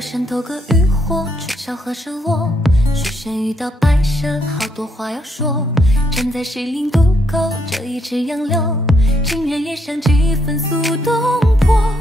城多个渔火，鹊桥何时落？许仙遇到白蛇，好多话要说。站在西陵渡口，这一池杨柳，情人也想几分苏东坡。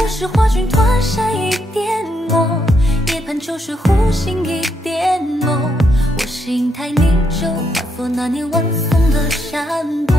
我是华君团扇一点墨，夜盼秋水湖心一点浓。我是银台泥鳅，化作那年晚松的山。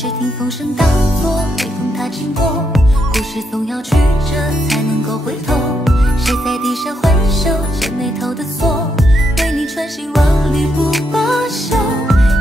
只听风声大作，微风它经过。故事总要曲折才能够回头。谁在地上回首，牵眉头的锁，为你穿行万里不罢休。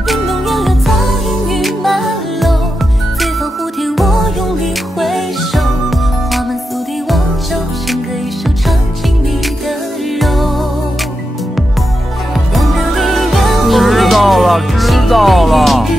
烟浓烟柳早映玉满楼，醉放湖天我用力挥手。花满素笛我就献歌一首唱尽你的柔。知道了，知道了，至于我就死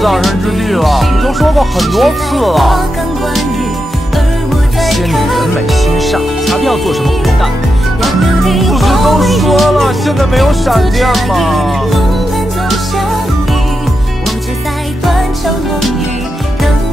葬身之地了，你都说过很多次了。仙女人美心善，才不要做什么混蛋。不是都说了，现在没有闪电吗？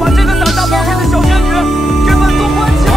把这个胆大包天的小仙女给本座关起来！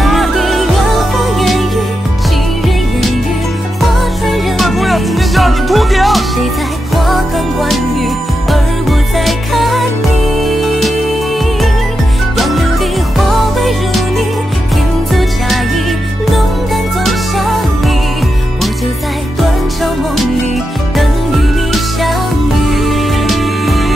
本座要今天就让你秃顶！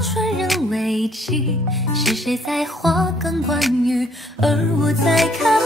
春人未起是谁在花港观鱼而我在看